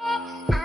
Oh,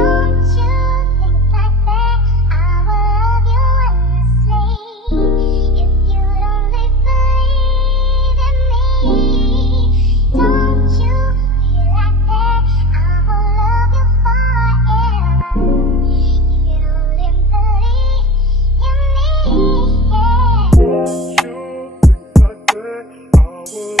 I would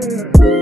you